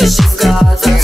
muszę się zgadzać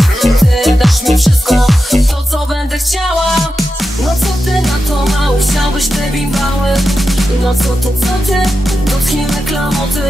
Ty dasz mi wszystko, to co będę chciała. No co ty na to mały, chciałbyś te bimbały? No co ty, co ty, dotkniemy klamoty.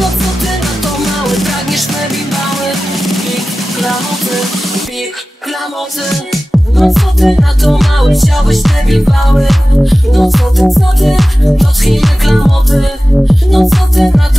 No co ty na to mały, pragniesz me bimbały? Big klamoty, big klamoty. No co ty na to mały, chciałbyś te bimbały? No co ty, co ty, dotknij reklamoty No co ty na to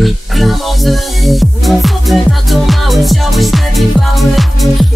big klamoty No co ty na to mały, chciałbyś mebi wały?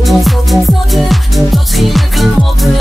No co ty, co ty, dotknijmy klamoty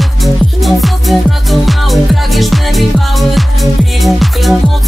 No co ty na to mały, pragniesz mebi mały Big klamoty,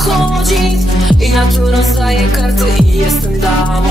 chodzi Ja tu rozdaję karty i jestem damą.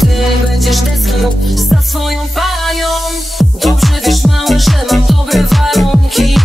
Ty będziesz tęsknił za swoją panią. Dobrze wiesz mały, że mam dobre warunki.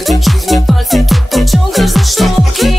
Gdy kiwnie palcem, to pociągasz za sztuki.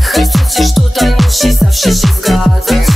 Hej, przecież tutaj musi zawsze się zgadzać.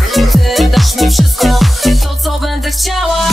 Ty dasz mi wszystko, to co będę chciała.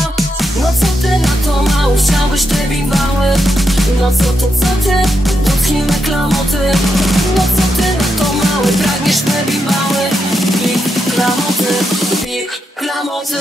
No co ty na to mały, chciałbyś te bimbały? No co ty, big klamoty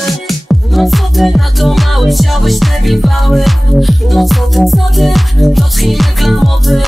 No co ty na to mały, chciałbyś te bimbały No co ty, co ty, dotknijmy klamoty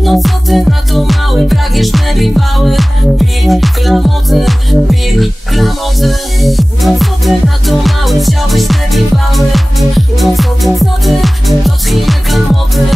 No co ty na to mały, pragniesz me bimbały Big klamoty, big klamoty. No co ty na to mały, chciałbyś te bimbały No co ty, co ty, dotknijmy klamoty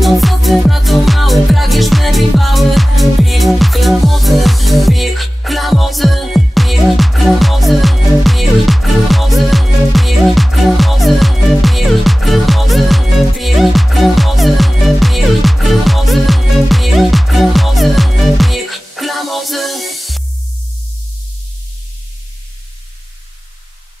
No co ty na to mały, pragniesz big klamoty Big klamoty